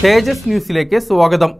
തേജസ് ന്യൂസിലേക്ക് സ്വാഗതം.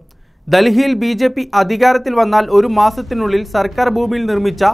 ഡൽഹിയിൽ ബി ജെ പി അധികാരത്തിൽ വന്നാൽ ഒരു മാസത്തിനുള്ളിൽ സർക്കാർ ഭൂമിയിൽ നിർമ്മിച്ച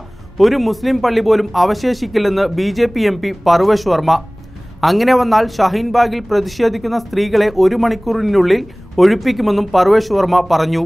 ഒരു മുസ്ലിം പള്ളി പോലും അവശേഷിക്കില്ലെന്ന് B J P M P Parvesh Verma. അങ്ങനെ വന്നാൽ ഷഹീൻബാഗിൽ പ്രതിഷേധിക്കുന്ന സ്ത്രീകളെ ഒരു മണിക്കൂറിനുള്ളിൽ ഒഴിപ്പിക്കുമെന്നും പർവേഷ് വർമ്മ പറഞ്ഞു.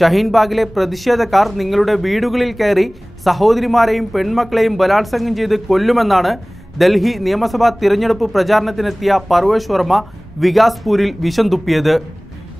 ഷഹീൻബാഗിലെ പ്രതിഷേധക്കാർ നിങ്ങളുടെ വീടുകളിൽ കയറി സഹോദരിമാരെയും പെൺമക്കളെയും ബലാത്സംഗം ചെയ്ത് കൊല്ലുമെന്നാണ് ഡൽഹി നിയമസഭാ തിരഞ്ഞെടുപ്പ് പ്രചാരണത്തിനെത്തിയ പർവേഷ് വർമ്മ വികാസ്പൂരിൽ വിഷം തുപ്പിയത്.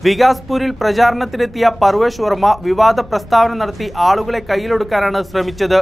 വികാസ്പൂരിൽ പ്രചാരണത്തിനെത്തിയ പർവേഷ് വർമ്മ വിവാദ പ്രസ്താവന നടത്തി ആളുകളെ കയ്യിലൊടുക്കാനാണ് ശ്രമിച്ചത്.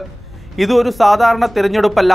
ഇത് ഒരു സാധാരണ തിരഞ്ഞെടുപ്പല്ല.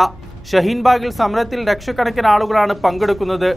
ഷഹീൻബാഗിൽ സമരത്തിൽ ലക്ഷക്കണക്കിന് ആളുകളാണ് പങ്കെടുക്കുന്നത്.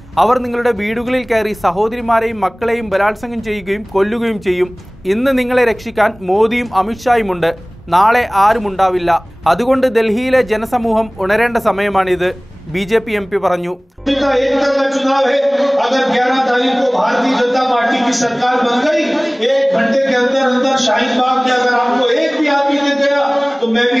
അവർ നിങ്ങളുടെ വീടുകളിൽ കയറി സഹോദരിമാരെയും മക്കളെയും ബലാത്സംഗം ചെയ്യുകയും കൊല്ലുകയും ചെയ്യും. ഇന്ന് നിങ്ങളെ രക്ഷിക്കാൻ മോദിയും അമിത്ഷായുമുണ്ട് നാളെ ആരുമുണ്ടാവില്ല അതുകൊണ്ട് ഡൽഹിയിലെ ജനസമൂഹം ഉണരേണ്ട സമയമാണിത്. B J P M P പറഞ്ഞു का एक तरफा चुनाव है अगर 11 तारीख को भारतीय जनता पार्टी की सरकार बन गई एक घंटे के अंदर अंदर शाहीन बाग में अगर आपको एक भी आदमी दे गया तो मैं भी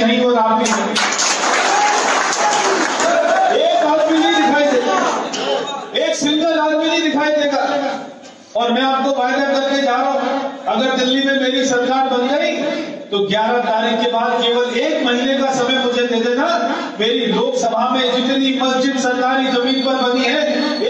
यहीं और आप भी यहीं एक आदमी नहीं दिखाई देगा एक सिंगल आदमी नहीं दिखाई देगा और मैं आपको वायदा करके जा रहा हूं अगर दिल्ली में मेरी सरकार बन गई तो 11 तारीख के बाद केवल एक मेरी लोकसभा में जितनी मस्जिद सरकारी जमीन पर बनी है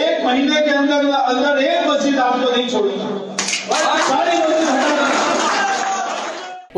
एक महीने के अंदर अंदर एक मस्जिद आपको नहीं छोड़ूंगा सारी मस्जिद हटा देंगे।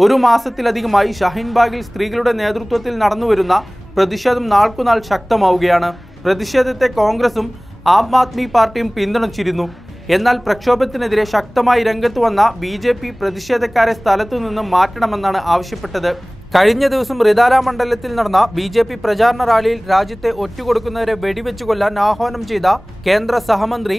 ഒരു മാസത്തിലധികമായി ഷഹീൻബാഗിൽ സ്ത്രീകളുടെ നേതൃത്വത്തിൽ നടന്നുവരുന്ന പ്രതിഷേധം നാൾക്കുനാൾ ശക്തമാവുകയാണ് പ്രതിഷേധത്തെ കോൺഗ്രസും ആം ആദ്മി പാർട്ടിയും പിന്തുണച്ചിരുന്നു എന്നാൽ പ്രക്ഷോഭത്തിനെതിരെ ശക്തമായി രംഗത്ത് വന്ന ബി ജെ പി പ്രതിഷേധക്കാരെ സ്ഥലത്തു നിന്ന് മാറ്റണമെന്നാണ് ആവശ്യപ്പെട്ടത് കഴിഞ്ഞ ദിവസം റിദാല മണ്ഡലത്തിൽ നടന്ന ബി ജെ പി പ്രചാരണ റാലിയിൽ രാജ്യത്തെ ഒറ്റുകൊടുക്കുന്നവരെ വെടിവെച്ചു കൊല്ലാൻ ആഹ്വാനം ചെയ്ത കേന്ദ്ര സഹമന്ത്രി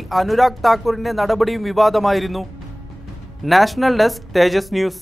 അനുരാഗ് താക്കൂറിന്റെ നടപടിയും വിവാദമായിരുന്നു. National desk Tejas news.